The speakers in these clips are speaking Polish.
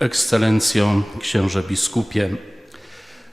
Ekscelencjo, księże biskupie,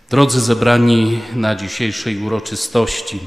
drodzy zebrani na dzisiejszej uroczystości,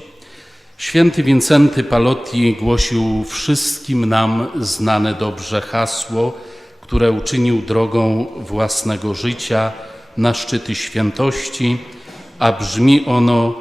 święty Wincenty Palotti głosił wszystkim nam znane dobrze hasło, które uczynił drogą własnego życia na szczyty świętości, a brzmi ono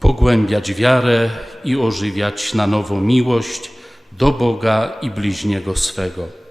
pogłębiać wiarę i ożywiać na nowo miłość do Boga i bliźniego swego.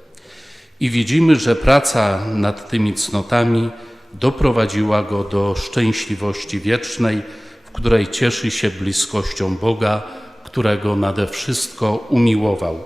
I widzimy, że praca nad tymi cnotami doprowadziła go do szczęśliwości wiecznej, w której cieszy się bliskością Boga, którego nade wszystko umiłował.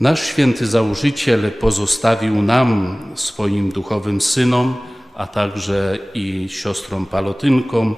Nasz święty założyciel pozostawił nam, swoim duchowym synom, a także i siostrom palotynkom,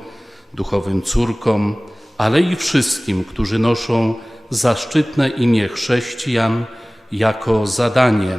duchowym córkom, ale i wszystkim, którzy noszą zaszczytne imię chrześcijan, jako zadanie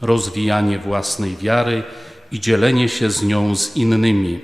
rozwijanie własnej wiary i dzielenie się z nią z innymi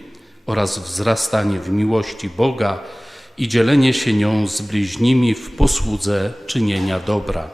oraz wzrastanie w miłości Boga i dzielenie się nią z bliźnimi w posłudze czynienia dobra.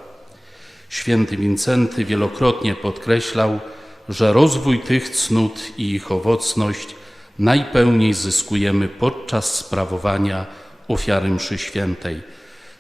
Święty Wincenty wielokrotnie podkreślał, że rozwój tych cnót i ich owocność najpełniej zyskujemy podczas sprawowania ofiary mszy świętej.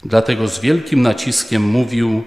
Dlatego z wielkim naciskiem mówił,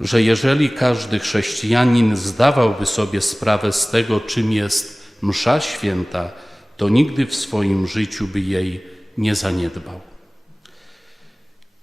że jeżeli każdy chrześcijanin zdawałby sobie sprawę z tego, czym jest msza święta, to nigdy w swoim życiu by jej nie zaniedbał.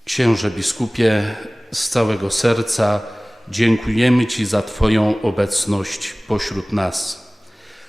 Księże biskupie, z całego serca dziękujemy Ci za Twoją obecność pośród nas,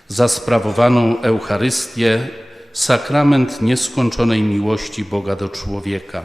za sprawowaną Eucharystię, sakrament nieskończonej miłości Boga do człowieka.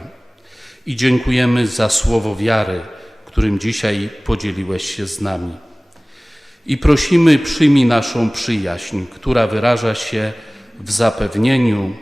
I dziękujemy za słowo wiary, którym dzisiaj podzieliłeś się z nami. I prosimy, przyjmij naszą przyjaźń, która wyraża się w zapewnieniu,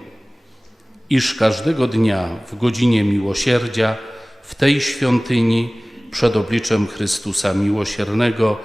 iż każdego dnia w godzinie miłosierdzia w tej świątyni przed obliczem Chrystusa Miłosiernego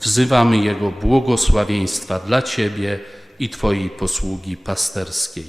wzywamy Jego błogosławieństwa dla Ciebie i Twojej posługi pasterskiej.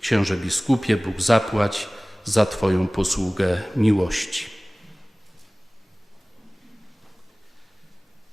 Księże biskupie, Bóg zapłać za Twoją posługę miłości.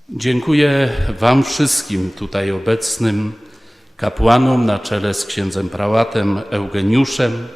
Dziękuję Wam wszystkim tutaj obecnym, kapłanom na czele z księdzem prałatem Eugeniuszem,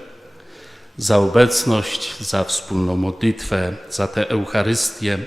za obecność, za wspólną modlitwę, za tę Eucharystię.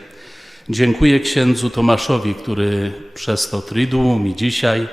Dziękuję księdzu Tomaszowi, który przez to Triduum i dzisiaj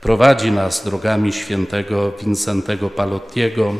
prowadzi nas drogami świętego Wincentego Palottiego.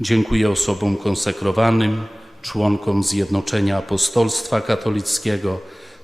Dziękuję osobom konsekrowanym, członkom Zjednoczenia Apostolstwa Katolickiego,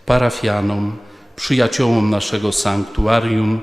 parafianom, przyjaciołom naszego sanktuarium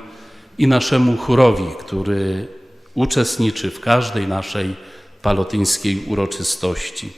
i naszemu chórowi, który uczestniczy w każdej naszej palotyńskiej uroczystości.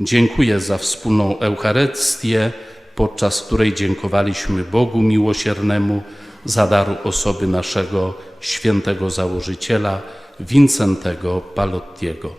Dziękuję za wspólną Eucharystię, podczas której dziękowaliśmy Bogu Miłosiernemu za dar osoby naszego świętego założyciela, Wincentego Palottiego.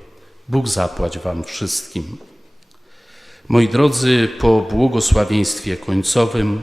Bóg zapłać Wam wszystkim. Moi drodzy, po błogosławieństwie końcowym,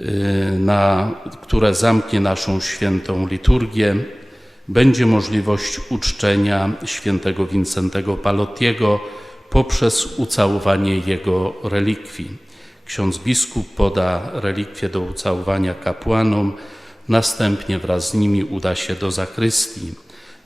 y, na, które zamknie naszą świętą liturgię, będzie możliwość uczczenia świętego Wincentego Palottiego poprzez ucałowanie jego relikwii. Ksiądz biskup poda relikwie do ucałowania kapłanom, następnie wraz z nimi uda się do zakrystii.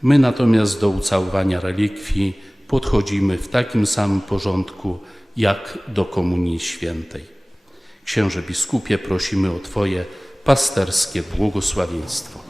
My natomiast do ucałowania relikwii podchodzimy w takim samym porządku jak do Komunii Świętej. Księże biskupie, prosimy o Twoje pasterskie błogosławieństwo.